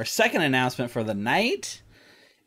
our second announcement for the night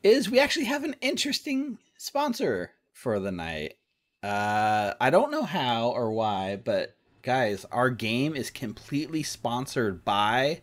is we actually have an interesting sponsor for the night. Uh, I don't know how or why, but guys, our game is completely sponsored by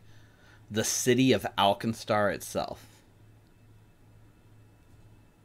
the city of Alkenstar itself.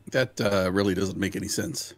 That uh, really doesn't make any sense.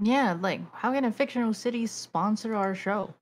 Yeah, like how can a fictional city sponsor our show?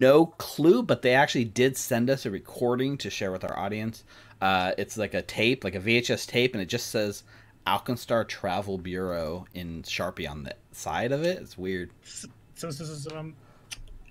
No clue, but they actually did send us a recording to share with our audience. Uh, it's like a tape, like a VHS tape, and it just says Alkenstar Travel Bureau in Sharpie on the side of it. It's weird. So, so, so, so um,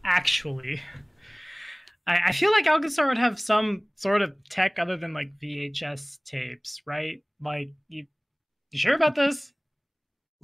actually, I, I feel like Alkenstar would have some sort of tech other than like VHS tapes, right? Like, you, you sure about this?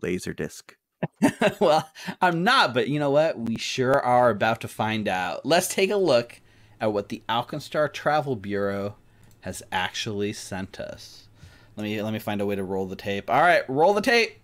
Laserdisc. well, I'm not, but you know what? We sure are about to find out. Let's take a look at what the Alkenstar Travel Bureau has actually sent us. Let me let me find a way to roll the tape. All right, roll the tape.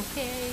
Okay.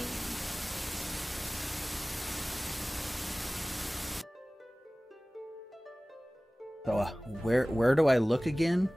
So, uh, where where do I look again?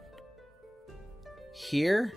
Here.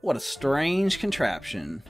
What a strange contraption.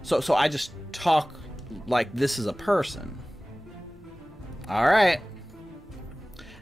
So so I just talk like this is a person. All right.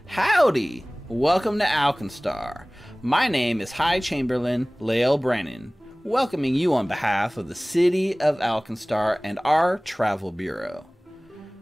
Howdy. Welcome to Alkenstar. My name is High Chamberlain Lael Brannon, welcoming you on behalf of the City of Alkenstar and our Travel Bureau.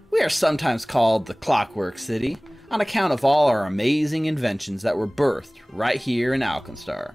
We are sometimes called the Clockwork City on account of all our amazing inventions that were birthed right here in Alkenstar.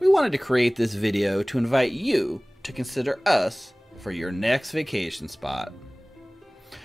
We wanted to create this video to invite you to consider us for your next vacation spot.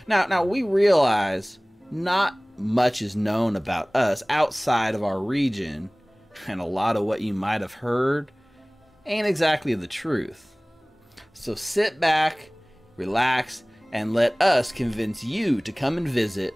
Now, now we realize not much is known about us outside of our region, and a lot of what you might have heard ain't exactly the truth. So sit back, relax, and let us convince you to come and visit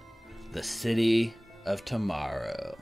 the city of tomorrow.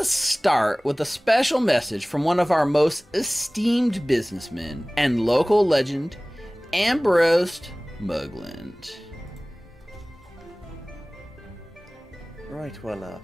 Let's start with a special message from one of our most esteemed businessmen and local legend, Ambrose Mugland. Right, well, uh,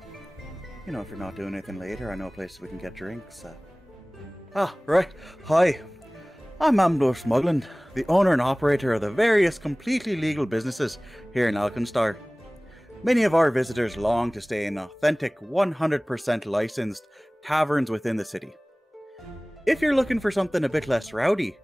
you know, if you're not doing anything later, I know places we can get drinks. Uh... Ah, right. Hi. I'm Ambrose Mugland, the owner and operator of the various completely legal businesses here in Alkenstar. Many of our visitors long to stay in authentic, 100% licensed taverns within the city. If you're looking for something a bit less rowdy,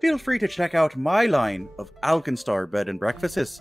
feel free to check out my line of Alkenstar bed and breakfasts,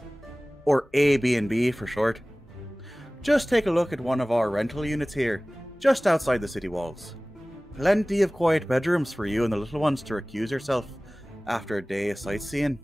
or AB&B for short. Just take a look at one of our rental units here, just outside the city walls. Plenty of quiet bedrooms for you and the little ones to recuse yourself after a day of sightseeing.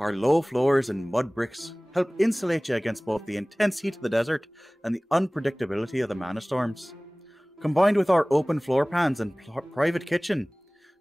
Our low floors and mud bricks help insulate you against both the intense heat of the desert and the unpredictability of the mana storms. Combined with our open floor pans and private kitchen,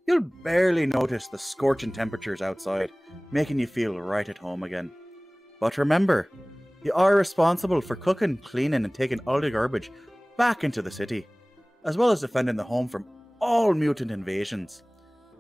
you'll barely notice the scorching temperatures outside, making you feel right at home again. But remember, you are responsible for cooking, cleaning, and taking all the garbage back into the city, as well as defending the home from all mutant invasions.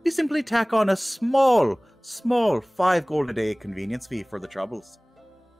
You simply tack on a small, small 5 gold a day convenience fee for the troubles.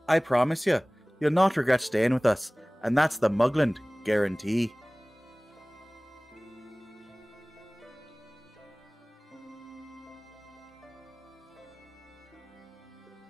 I promise you, you'll not regret staying with us, and that's the Mugland guarantee.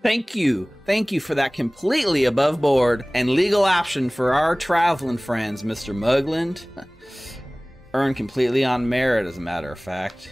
Thank you. Thank you for that completely above board and legal option for our traveling friends, Mr. Mugland. Earned completely on merit, as a matter of fact.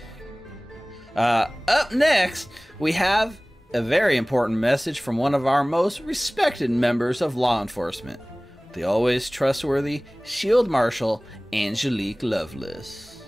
Uh, up next, we have a very important message from one of our most respected members of law enforcement, the always trustworthy Shield Marshal Angelique Lovelace.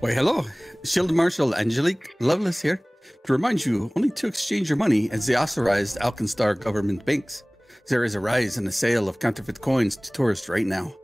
Why, hello. Shield Marshal Angelique Lovelace here. To remind you, only to exchange your money at the authorized Alkenstar government banks. There is a rise in the sale of counterfeit coins to tourists right now.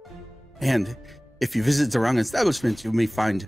And if you visit the wrong establishment, you may find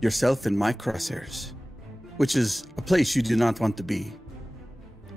yourself in my crosshairs, which is a place you do not want to be.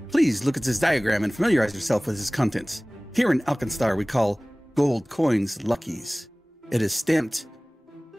Please look at this diagram and familiarize yourself with its contents. Here in Alkenstar, we call gold coins luckies. It is stamped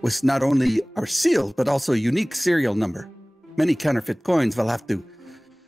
with not only our seal, but also a unique serial number. Many counterfeit coins will have to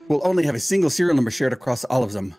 will only have a single serial number shared across all of them,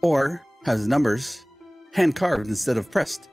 or has numbers hand carved instead of pressed.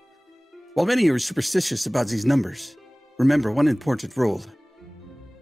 While many are superstitious about these numbers, remember one important rule.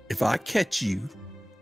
If I catch you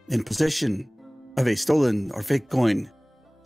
in possession of a stolen or fake coin,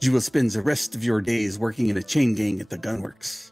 you will spend the rest of your days working in a chain gang at the gunworks.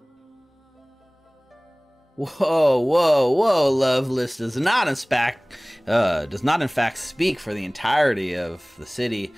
Whoa, whoa, whoa! Lovelace does not in fact uh, does not in fact speak for the entirety of the city,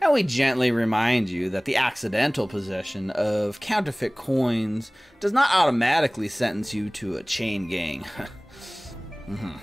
and we gently remind you that the accidental possession of counterfeit coins does not automatically sentence you to a chain gang. Mhm.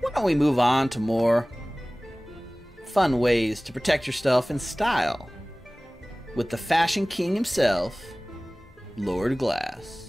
Why don't we move on to more fun ways to protect yourself in style with the fashion king himself, Lord Glass.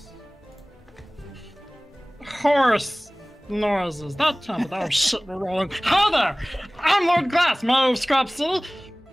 horse noises. That time with shit we're rolling. Hi there! I'm Lord Glass, Mayor of Scrap City,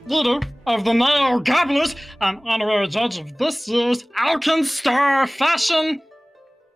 leader of the Nile Gobblers, and honorary judge of this year's Alkenstar Fashion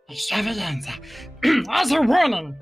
Extravaganza. As a warning,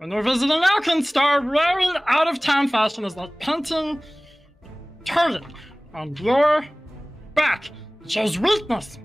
when you're visiting Alkenstar, wearing out of town fashion is like painting target on your back. It shows weakness.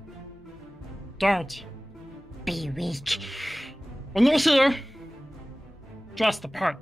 Don't be weak. When you're here, dress the part.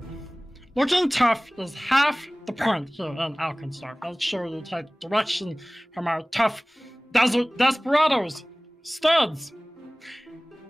Looking tough is half the point here in Alkenstar. Make sure you take direction from our tough desert desperados, studs,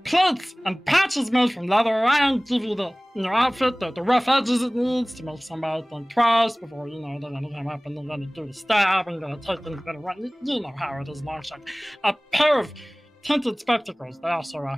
plates, and patches made from leather iron give you the in your outfit the, the rough edges it needs to make somebody think twice before you know they're gonna come up and they're gonna do the stab and gonna take them gonna run. You, you know how it is, Longshank. A pair of tinted spectacles. They also uh,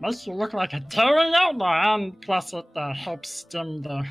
makes you look like a daring outlaw, and plus it uh, helps dim the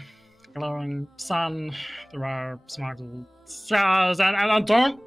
glowing sun through our smoggy skies. And, and, and don't,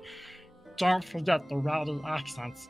don't forget the rowdy accents.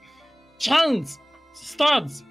Chains, studs,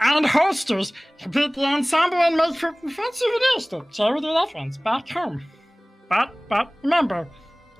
and holsters complete the ensemble and make for fun souvenirs to share with your loved ones back home. But, but remember,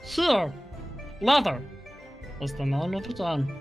here, leather is the name of the game.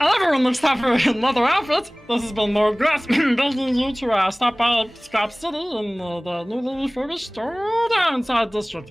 Everyone looks tougher in leather outfits. This has been Lord Grass begging you to uh, stop by Scrap City in the newly refurbished Store Downside District.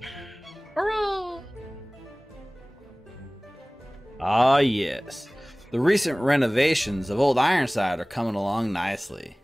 Hooray! Ah, yes. The recent renovations of Old Ironside are coming along nicely.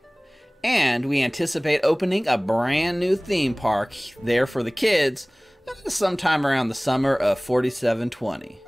And we anticipate opening a brand new theme park there for the kids uh, sometime around the summer of 4720.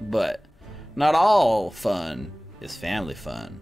But not all fun is family fun.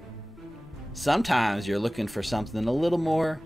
Sometimes you're looking for something a little more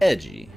edgy.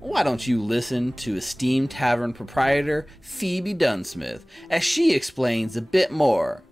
Why don't you listen to esteemed tavern proprietor Phoebe Dunsmith as she explains a bit more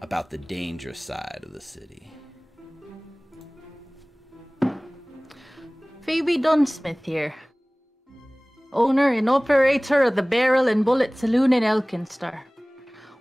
about the dangerous side of the city? Phoebe Dunsmith here. Owner and operator of the Barrel and Bullet Saloon in Alkenstar.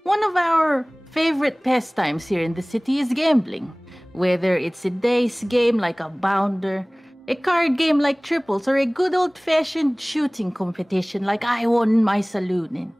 One of our favorite pastimes here in the city is gambling. Whether it's a dice game like a bounder, a card game like triples, or a good old fashioned shooting competition like I won my saloon in.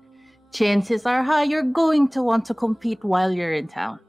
Chances are high you're going to want to compete while you're in town.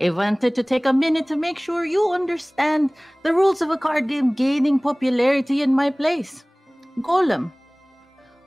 I wanted to take a minute to make sure you understand the rules of a card game gaining popularity in my place. Golem.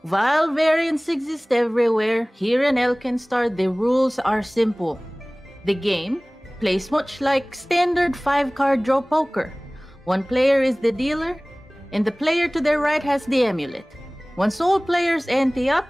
While variants exist everywhere, here in Alkenstar the rules are simple. The game plays much like standard five card draw poker. One player is the dealer, and the player to their right has the amulet. Once all players ante up,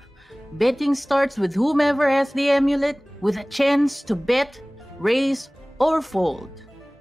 betting starts with whomever has the amulet with a chance to bet, raise, or fold.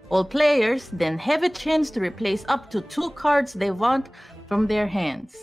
All players then have a chance to replace up to two cards they want from their hands.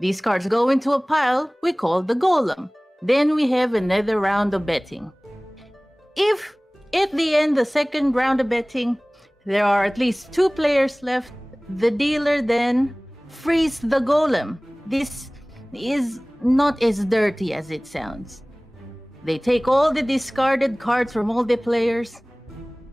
These cards go into a pile we call the golem. Then we have another round of betting. If at the end the second round of betting there are at least two players left, the dealer then frees the golem. This is not as dirty as it sounds. They take all the discarded cards from all the players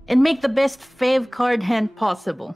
and make the best fave card hand possible.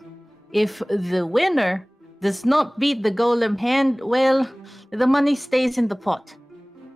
If the winner does not beat the golem hand, well, the money stays in the pot.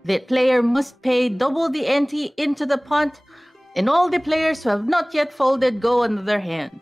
The player must pay double the ante into the pot, and all the players who have not yet folded go on their hand.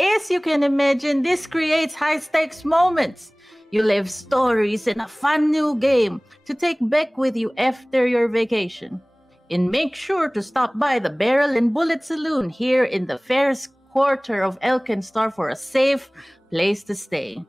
As you can imagine, this creates high stakes moments. You'll have stories and a fun new game to take back with you after your vacation. And make sure to stop by the Barrel and Bullet Saloon here in the fairest quarter of Alkenstar for a safe place to stay.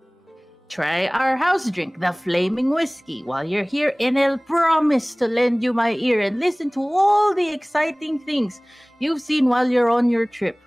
Try our house drink, the Flaming Whiskey, while you're here, and I'll promise to lend you my ear and listen to all the exciting things you've seen while you're on your trip.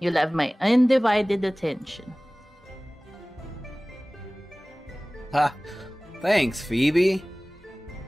You'll have my undivided attention. Thanks, Phoebe.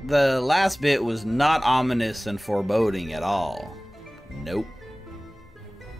The last bit was not ominous and foreboding at all. Nope.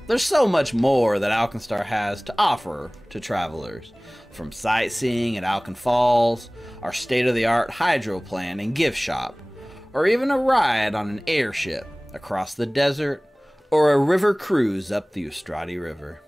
There's so much more that Alkenstar has to offer to travelers, from sightseeing at Alken Falls, our state of the art hydro plant and gift shop, or even a ride on an airship across the desert, or a river cruise up the Ustrati River.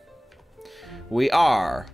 We are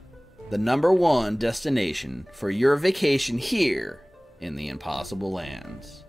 the number one destination for your vacation here in the Impossible Lands.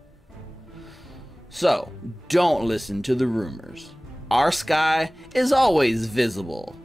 So, don't listen to the rumors. Our sky is always visible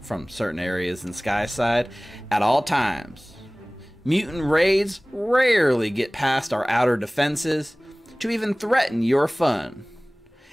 from certain areas in Skyside at all times. Mutant raids rarely get past our outer defenses to even threaten your fun.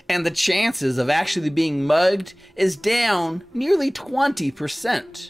And the chances of actually being mugged is down nearly 20%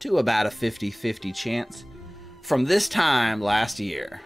to about a 50 50 chance from this time last year.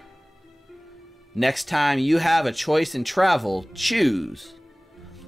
Next time you have a choice in travel, choose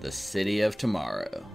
the city of tomorrow.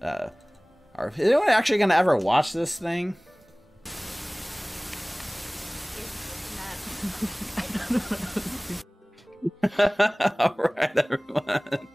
Uh, are, is anyone actually going to ever watch this thing? All right, everyone.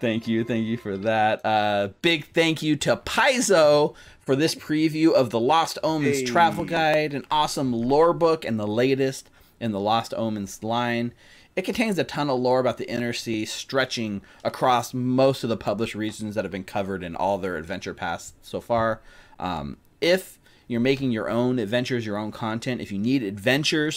Thank you, thank you for that. Uh, big thank you to Paizo for this preview of the Lost Omens Hey. travel guide, an awesome lore book, and the latest in the Lost Omens line. It contains a ton of lore about the Inner Sea, stretching across most of the published regions that have been covered in all their adventure paths so far. Um, if you're making your own adventures, your own content, if you need adventures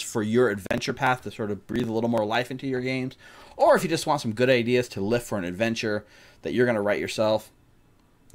for your adventure path to sort of breathe a little more life into your games, or if you just want some good ideas to lift for an adventure that you're going to write yourself,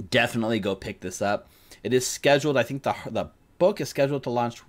definitely go pick this up. It is scheduled. I think the the book is scheduled to launch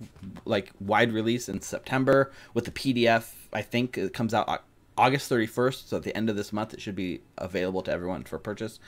like wide release in September with the PDF. I think it comes out August 31st, so at the end of this month it should be available to everyone for purchase.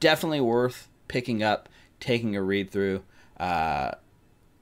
Definitely worth picking up, taking a read through, uh,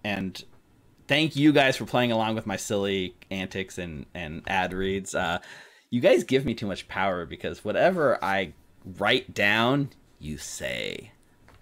and thank you guys for playing along with my silly antics and and ad reads. Uh, you guys give me too much power because whatever I write down, you say.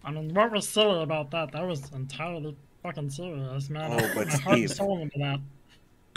I mean, what was silly about that? That was entirely fucking serious, man. Oh, but My heart and Steve- soul into that.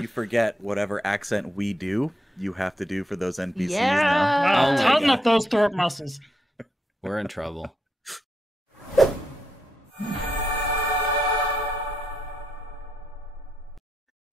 You forget whatever accent we do, you have to do for those NPCs now. Yeah. Wow, Oh tighten up those throat muscles. We're in trouble.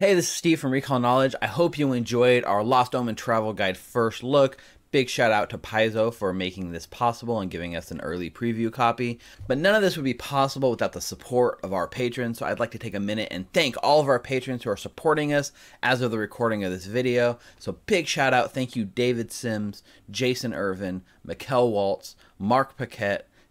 Hey, this is Steve from Recall Knowledge. I hope you enjoyed our Lost Omen Travel Guide first look. Big shout out to Paizo for making this possible and giving us an early preview copy. But none of this would be possible without the support of our patrons, so I'd like to take a minute and thank all of our patrons who are supporting us as of the recording of this video. So big shout out, thank you David Sims, Jason Irvin, Mikkel Waltz, Mark Paquette,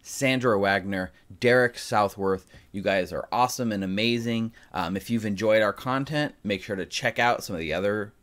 Sandra Wagner, Derek Southworth. You guys are awesome and amazing. Um, if you've enjoyed our content, make sure to check out some of the other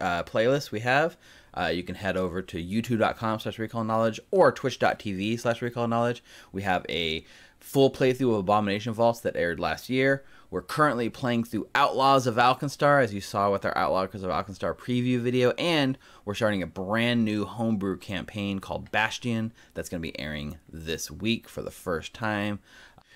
uh, playlists we have. Uh, you can head over to youtube.com slash recall knowledge or twitch.tv slash recall knowledge. We have a full playthrough of Abomination Vaults that aired last year. We're currently playing through Outlaws of Alkenstar, as you saw with our Outlaws of Alkenstar preview video, and we're starting a brand new homebrew campaign called Bastion that's going to be airing this week for the first time.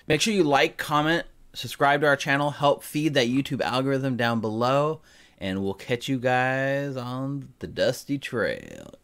Make sure you like, comment, subscribe to our channel, help feed that YouTube algorithm down below, and we'll catch you guys on the Dusty Trail.